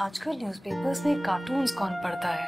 आजकल न्यूज़पेपर्स में कार्टून्स कौन पढ़ता है?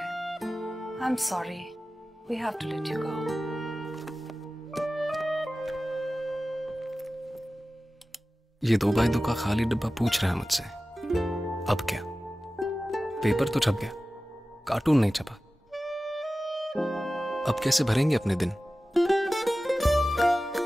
I am sorry we have to let you go ये दो बाय दो का खाली डब्बा पूछ रहा है मुझसे। अब क्या? पेपर तो छप गया। कार्टून नहीं छपा। अब कैसे भरेंगे अपने दिन?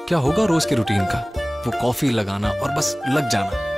क्या होगा रोज के रूटीन का? वो कॉफ़ी लगाना और बस लग जाना।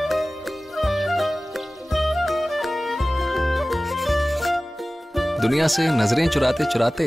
दुनिया से नज़रें चुराते चुराते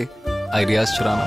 आइडियाज़ चुराना।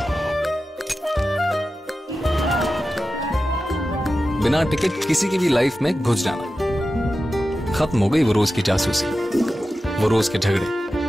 बिना टिकट किसी की भी लाइफ में घुस जाना। खत्म हो गई वो रोज की जासूसी वो रोज के झगड़े।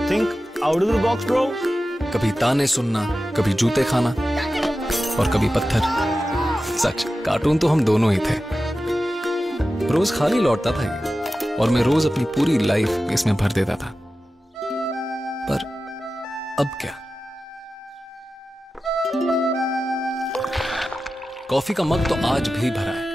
Think out of the box bro कभी ताने सुनना कभी जूते खाना और कभी पत्थर। सच कार्टून तो हम दोनों ही थे। रोज खाली लौटता था ये और मैं रोज अपनी पूरी लाइफ इसमें भर देता था। अब क्या? कॉफ़ी का मग तो आज भी भरा है।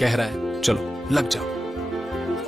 कह रहा है, चलो, लग जाओ।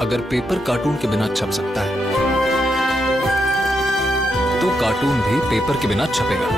अगर पेपर कार्टून के बिना छप सकता है तो कार्टून भी पेपर के बिना छपेगा।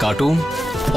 कार्टून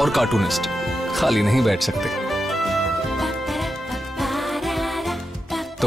और कार्टूनिस्ट खाली नहीं बैठ सकते।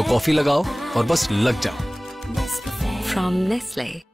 तो कॉफ़ी लगाओ और बस लग जाओ फ्रॉम Nestle.